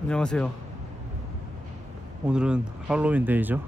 안녕하세요. 오늘은 할로윈 데이죠.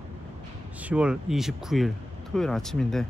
10월 29일 토요일 아침인데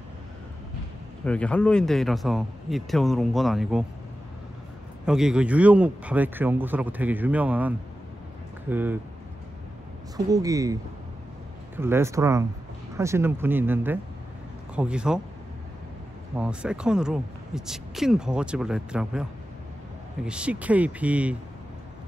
여기 할로윈 데이라서 이태원으로 온 건 아니고 여기 그 유용욱 바베큐 연구소라고 되게 유명한 그 소고기 그 레스토랑 하시는 분이 있는데 거기서 어, 세컨으로 이 치킨 버거집을 냈더라고요. 여기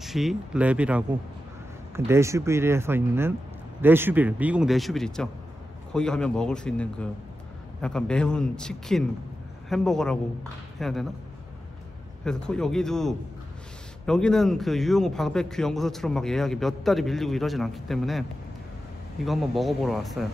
CKBG 랩이라고 그 내슈빌에서 있는 내슈빌 미국 내슈빌 있죠. 거기 가면 먹을 수 있는 그 약간 매운 치킨 햄버거라고 해야 되나? 그래서 거- 여기도 여기는 그 유용욱 바베큐 연구소처럼 막 예약이 몇 달이 밀리고 이러진 않기 때문에 이거 한번 먹어보러 왔어요.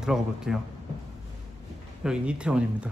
들어가 볼게요. 여긴 이태원입니다.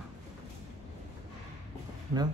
그러면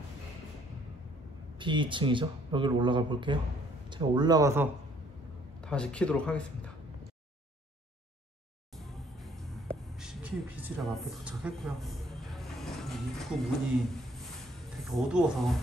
B2층이죠. 여기로 올라가 볼게요. 제가 올라가서 다시 키도록 하겠습니다. CKBG랑 앞에 도착했고요. 입구 문이 되게 어두워서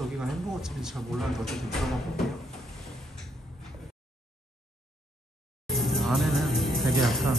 여기가 햄버거 집인지 잘 몰랐는데 어쨌든 들어가 볼게요. 안에는 되게 약간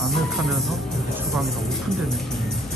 아늑하면서 이렇게 주방이 다 오픈된 느낌이에요.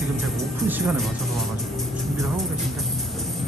지금 제가 오픈 시간에 맞춰서 와가지고 준비를 하고 계신데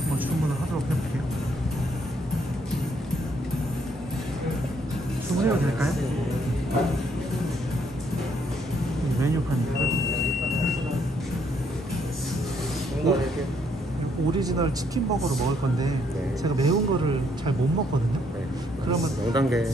한번 주문을 하도록 해볼게요. 주문해도 될까요? 이 메뉴판인데요. 오리지널 치킨 버거로 먹을 건데 네. 제가 매운 거를 잘 못 먹거든요. 네. 그러면 0단계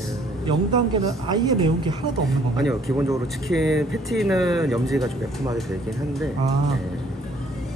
0단계는 아예 매운 게 하나도 없는 건가요? 아니요 기본적으로 치킨 패티는 염지가 좀 매콤하게 되긴 한데 아. 네.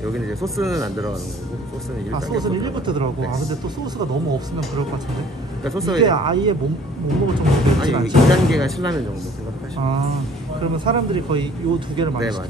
여기는 이제 소스는 안 들어가는 거고 소스는 1단계 아 소스는 1부터 들어가고 네. 아 근데 또 소스가 너무 없으면 그럴 것 같은데 그러니까 소스 이게 아예 못, 못 먹을 정도로 아니 않지 2단계가 신라면 정도 생각하시면 아 그러면 사람들이 거의 요 두 개를 많이 네 맞아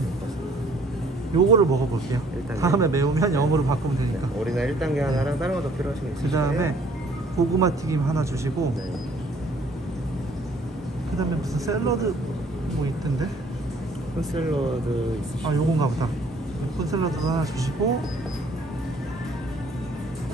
요 요거를 먹어볼게요. 일단 다음에 매우면 영어로 바꾸면 되니까. 오리나 1단계 하나랑 다른 거 더 필요하신 거그 있으시면 다음에 고구마 튀김 하나 주시고 네. 그 다음에 무슨 샐러드 뭐 있던데? 콘샐러드 있으시면 아 요건가 보다. 콘샐러드 하나 주시고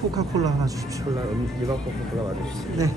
코카콜라 하나 주십시오. 콜라 음, 일반 코카콜라 맞으시죠? 네, 네.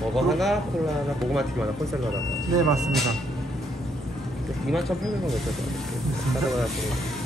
버거 하나, 콜라 하나, 고구마 튀김 하나, 콘샐러드 하나. 네 맞습니다. 21,800원 냈을 것 같아요? 가져가 시고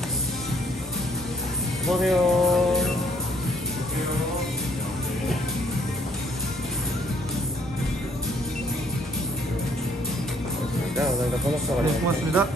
어서오세요. 감사합니다. 번호가 네 고맙습니다.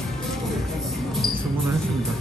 주문을 했습니다.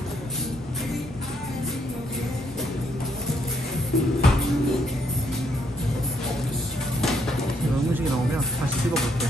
이런 음식이 나오면 다시 찍어볼게요.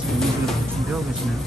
지금 음식을 준비하고 계시네요.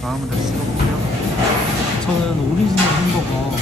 다음은 다시 찍어볼게요 저는 오리지널 햄버거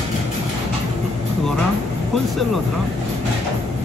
그거랑 콘 샐러드랑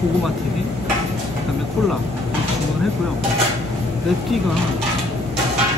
고구마 튀김 그다음에 콜라 주문을 했고요. 맵기가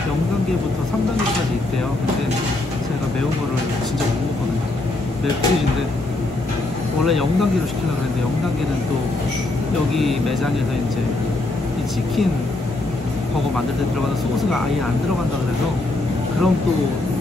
0단계부터 3단계까지 있대요. 근데 제가 매운 거를 진짜 못 먹거든요. 맵기인데 원래 0단계로 시키려고 그랬는데 0단계는 또 여기 매장에서 이제 이 치킨 버거 만들 때 들어가는 소스가 아예 안 들어간다 그래서 그럼 또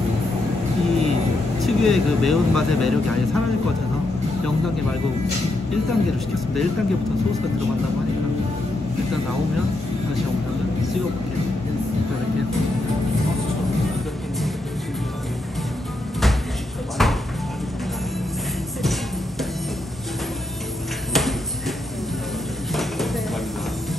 이 특유의 그 매운맛의 매력이 아예 사라질 것 같아서 0단계 말고 1단계로 시켰습니다. 1단계부터 소스가 들어간다고 하니까 일단 나오면 다시 영상을 찍어볼게요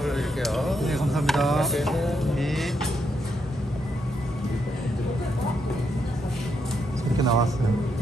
올려줄게요. 네, 감사합니다. 네. 이렇게 나왔어요.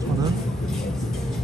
저는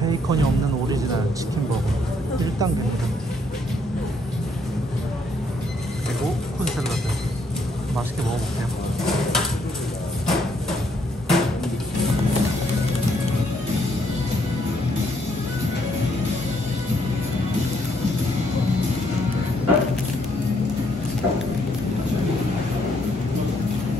베이컨이 없는 오리지널 치킨버거 1당 베이컨 그리고 콘 샐러드 맛있게 먹어볼게요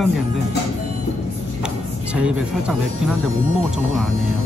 일단계인데 제 입에 살짝 맵긴 한데 못 먹을 정도는 아니에요.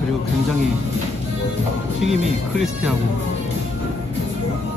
그리고 굉장히 튀김이 크리스피하고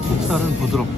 속살은 부드럽고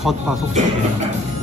겉바 속촉이에요.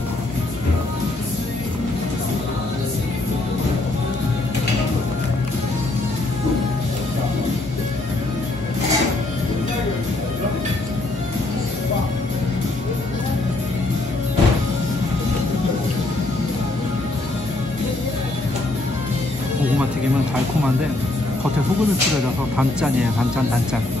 소금이 뿌려져서 단짠이에요. 단짠 단짠.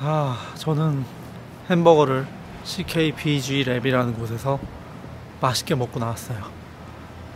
자, 저는 햄버거를 CKBG 랩이라는 곳에서 맛있게 먹고 나왔어요.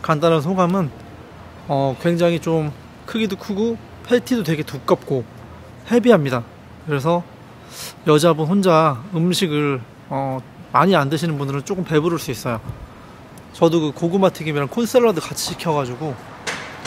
간단한 소감은 어, 굉장히 좀 크기도 크고 패티도 되게 두껍고 헤비합니다. 그래서 여자분 혼자 음식을 어, 많이 안 드시는 분들은 조금 배부를 수 있어요. 저도 그 고구마 튀김이랑 콘샐러드 같이 시켜가지고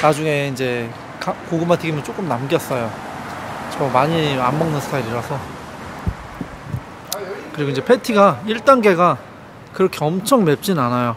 나중에 이제 가- 고구마 튀김을 조금 남겼어요. 저 많이 안 먹는 스타일이라서 그리고 이제 패티가 1단계가 그렇게 엄청 맵진 않아요.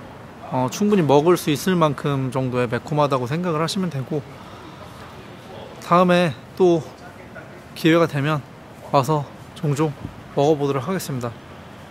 어, 충분히 먹을 수 있을 만큼 정도의 매콤하다고 생각을 하시면 되고 다음에 또 기회가 되면 와서 종종 먹어보도록 하겠습니다.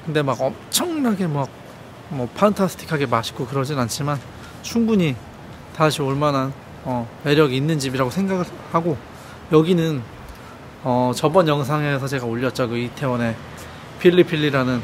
근데 막 엄청나게 막 뭐 판타스틱하게 맛있고 그러진 않지만 충분히 다시 올 만한 어, 매력이 있는 집이라고 생각을 하고 여기는 어, 저번 영상에서 제가 올렸죠 그 이태원의 필리필리라는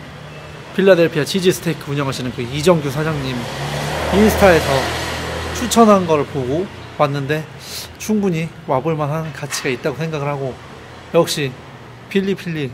필라델피아 치즈 스테이크 운영하시는 그 이정규 사장님 인스타에서 추천한 걸 보고 왔는데 충분히 와볼 만한 가치가 있다고 생각을 하고 역시 필리필리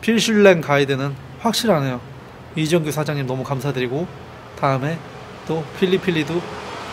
필슐랭 가이드는 확실하네요. 이정규 사장님 너무 감사드리고 다음에 또 필리필리도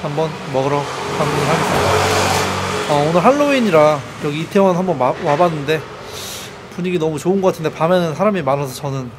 한번 먹으러 가보도록 하겠습니다. 어, 오늘 할로윈이라 여기 이태원 한번 마- 와봤는데 분위기 너무 좋은 것 같은데 밤에는 사람이 많아서 저는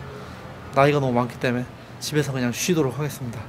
나이가 너무 많기 때문에 집에서 그냥 쉬도록 하겠습니다.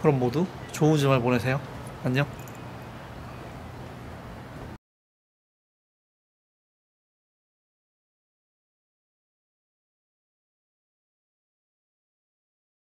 그럼 모두 좋은 주말 보내세요. 안녕.